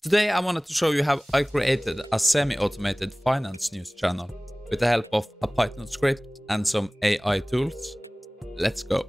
Today I wanted to show you how I created a semi-automated finance news channel with the help of a Python script and some AI tools. Let's go.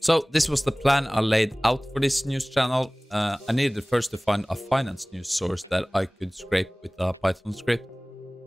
So this was the plan I laid out for this news channel. Uh, I needed first to find a finance news source that I could scrape with a Python script.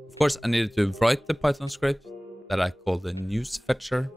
Of course I needed to write the Python script that I called the news fetcher.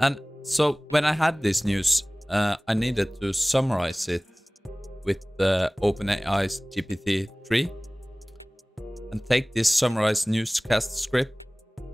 And so when I had this news, uh, I needed to summarize it with the OpenAI's GPT-3 and take this summarized newscast script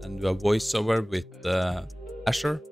and do a voiceover with uh, Azure.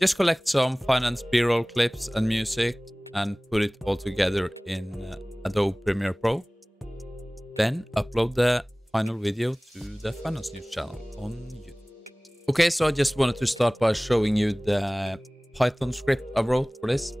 Just collect some finance b-roll clips and music and put it all together in uh, Adobe Premiere Pro. Then upload the final video to the Finance News channel on YouTube. Okay, so I just wanted to start by showing you the Python script I wrote for this.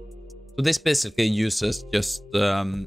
So this basically uses just um,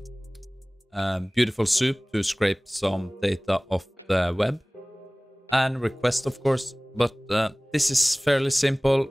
beautiful soup to scrape some data off the web and request, of course. But uh, this is fairly simple.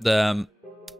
The um,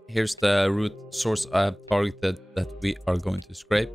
here's the root source I have targeted that we are going to scrape.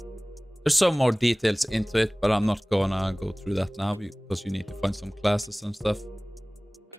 There's some more details into it, but I'm not gonna go through that now because you need to find some classes and stuff.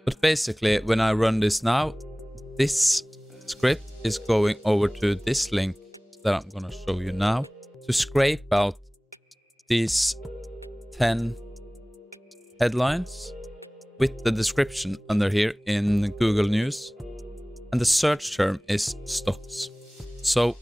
But basically, when I run this now, this script is going over to this link that I'm gonna show you now to scrape out these 10 headlines with the description under here in Google News. And the search term is stocks. So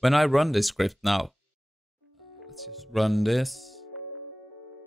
when I run this script now, let's just run this.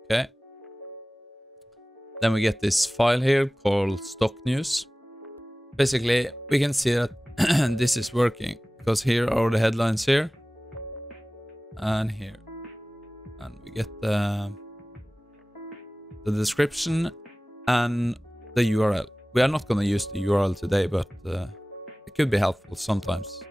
Okay. Then we get this file here called stock news. Basically, we can see that this is working because here are the headlines here and here and we get the the description and the URL. We are not going to use the URL today, but uh, it could be helpful sometimes.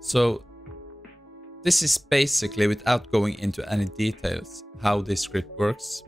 So this is basically, without going into any details, how this script works.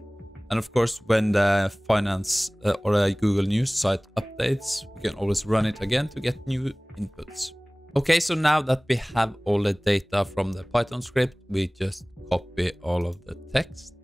And of course, when the finance uh, or a Google News site updates, we can always run it again to get new inputs. Okay, so now that we have all the data from the Python script, we just copy all of the text.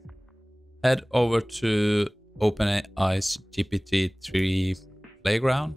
Head over to OpenAI's GPT-3 playground.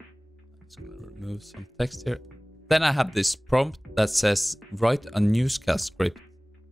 I'm just gonna remove some text here. Then I have this prompt that says write a newscast script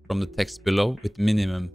from the text below with minimum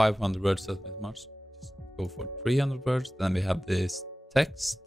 500 words as much. Just go for 300 words. Then we have this text.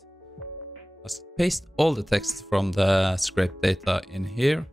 Just paste all the text from the script data in here.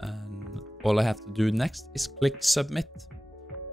And all I have to do next is click submit.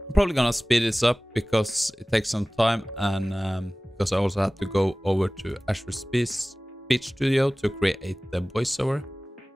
I'm probably gonna speed this up because it takes some time and um, because I also have to go over to Azure Speech Studio to create the voiceover.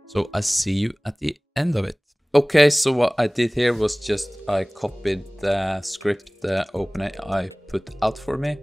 So I see you at the end of it. Okay, so what I did here was just I copied the script the OpenAI put out for me,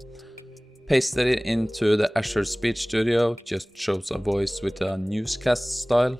pasted it into the Azure Speech Studio, just chose a voice with a newscast style.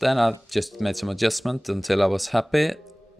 Then I just made some adjustment until I was happy.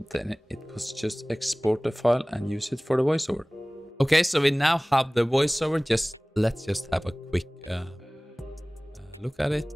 Then it was just export the file and use it for the voiceover. Okay, so we now have the voiceover. Just let's just have a quick uh, uh, look at it.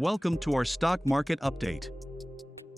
Welcome to our stock market update.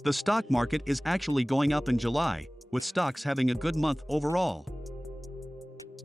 The stock market is actually going up in July, with stocks having a good month overall.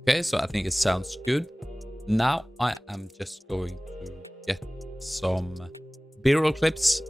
Okay, so I think it sounds good. Now I am just going to get some b-roll clips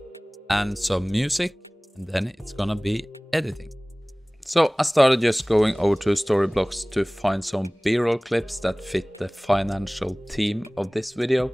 and some music, and then it's gonna be editing. So I started just going over to Storyblocks to find some b-roll clips that fit the financial theme of this video.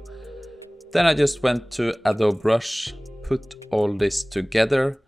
Then I just went to Adobe Rush, put all this together,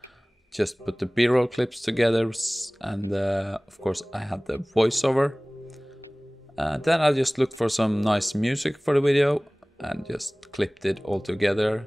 just put the b-roll clips together, and uh, of course I had the voiceover. Uh, then I just looked for some nice music for the video and just clipped it all together.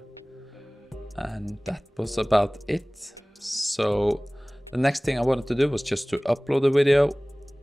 And that was about it. So the next thing I wanted to do was just to upload the video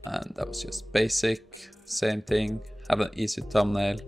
and that was just basic, same thing, have an easy thumbnail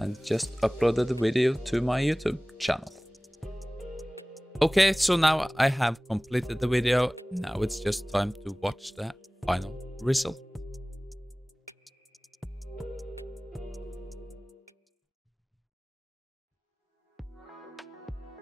and just uploaded the video to my YouTube channel. Okay, so now I have completed the video. Now it's just time to watch the final result.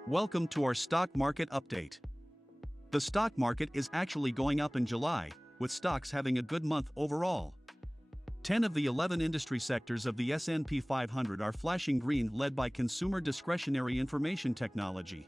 Welcome to our stock market update. The stock market is actually going up in July, with stocks having a good month overall. 10 of the 11 industry sectors of the S&P 500 are flashing green led by consumer discretionary information technology.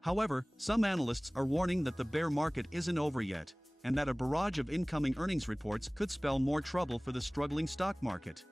However, some analysts are warning that the bear market isn't over yet, and that a barrage of incoming earnings reports could spell more trouble for the struggling stock market.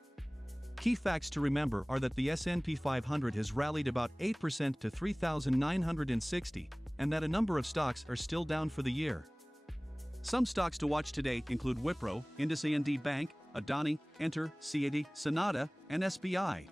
Key facts to remember are that the S&P 500 has rallied about 8% to 3,960, and that a number of stocks are still down for the year. Some stocks to watch today include Wipro, IndusInd Bank, Adani, Enter, CAD, Sonata, and SBI.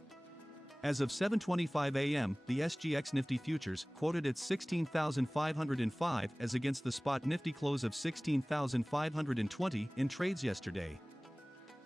As of 7:25 a.m., the SGX Nifty futures quoted at 16,505 as against the spot Nifty close of 16,520 in trades yesterday.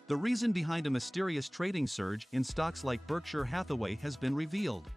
The reason behind a mysterious trading surge in stocks like Berkshire Hathaway has been revealed.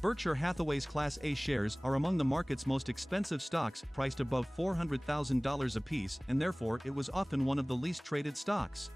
Berkshire Hathaway's Class A shares are among the market's most expensive stocks priced above $400,000 apiece and therefore it was often one of the least traded stocks.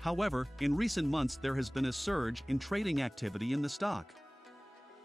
However, in recent months there has been a surge in trading activity in the stock.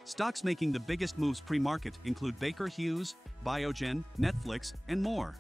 Stocks making the biggest moves pre-market include Baker Hughes, Biogen, Netflix, and more.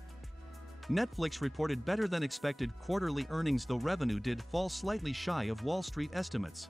Netflix reported better than expected quarterly earnings though revenue did fall slightly shy of Wall Street estimates.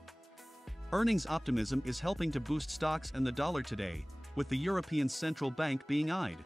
Earnings optimism is helping to boost stocks and the dollar today, with the European Central Bank being eyed.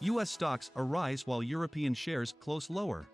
US stocks arise while European shares close lower.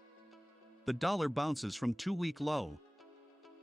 The dollar bounces from two-week low.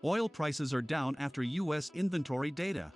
Oil prices are down after US inventory data.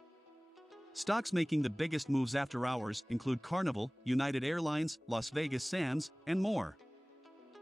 Stocks making the biggest moves after hours include Carnival, United Airlines, Las Vegas Sands, and more.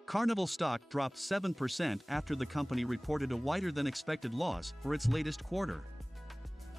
Carnival stock dropped 7% after the company reported a wider than expected loss for its latest quarter.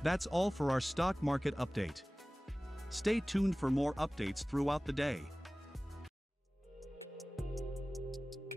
That's all for our stock market update. Stay tuned for more updates throughout the day.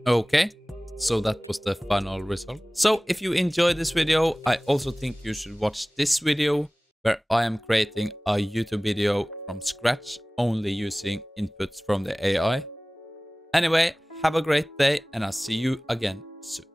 Okay, so that was the final result. So if you enjoyed this video, I also think you should watch this video where I am creating a YouTube video from scratch only using inputs from the AI. Anyway, have a great day and I'll see you again soon.